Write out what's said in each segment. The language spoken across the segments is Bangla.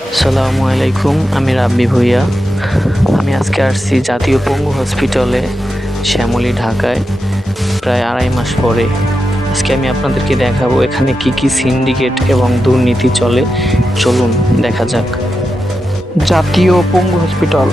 সালামু আলাইকুম, আমি রাব্বি ভুইয়া। আমি আজকে আসছি জাতীয় পঙ্গু হসপিটালে, শ্যামলী, ঢাকায়, প্রায় আড়াই মাস পরে। আজকে আমি আপনাদেরকে দেখাবো এখানে কি কি সিন্ডিকেট এবং দুর্নীতি চলে। চলুন, দেখা যাক। জাতীয় পঙ্গু হসপিটাল,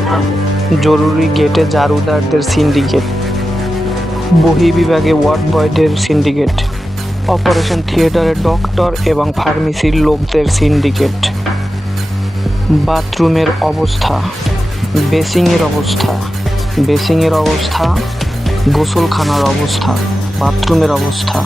জরুরি গেটে জারুদারদের সিন্ডিকেট, বহি বিভাগে ওয়ার্ড বয়দের সিন্ডিকেট, অপারেশন থিয়েটারে ডক্টর এবং ফার্মেসির লোকদের সিন্ডিকেট। বাথরুমের অবস্থা, বেসিংয়ের অবস্থা বেসিংয়ের অবস্থা, গোসলখানার অবস্থা, বাথরুমের অবস্থা।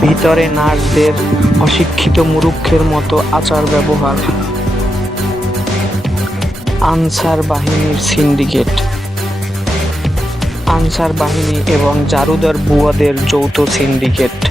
ভিতরে নার্সদের অশিক্ষিত মুরুক্ষের মতো আচার ব্যবহার। আনসার বাহিনীর সিন্ডিকেট। আনসার বাহিনী এবং জারুদার বুয়াদের যৌথ সিন্ডিকেট।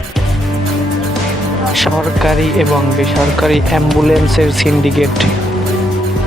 সরকারি এবং বেসরকারি অ্যাম্বুলেন্সের সিন্ডিকেট।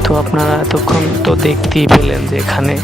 তো আপনারা এতক্ষণ তো দেখতেই পেলেন যে এখানে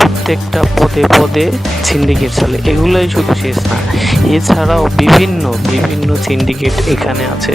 প্রত্যেকটা পদে পদে সিন্ডিকেট চলে। এগুলোই শুধু শেষ না, এছাড়াও বিভিন্ন বিভিন্ন সিন্ডিকেট এখানে আছে।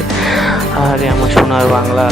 আর আমার সোনার বাংলা,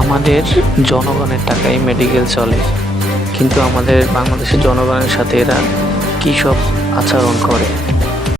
আমাদের জনগণের টাকায় মেডিকেল চলে। কিন্তু আমাদের বাংলাদেশের জনগণের সাথে এরা কী সব আচরণ করে?